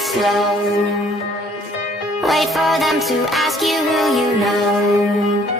it slow. Wait for them to ask you who you know.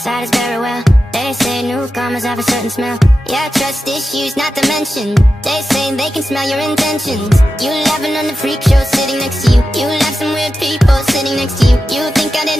with outsiders very well. They say newcomers have a certain smell. Yeah, trust issues not to mention. They say they can smell your intentions. You laughing on the freak show sitting next to you. You love some weird people sitting next to you. You think I did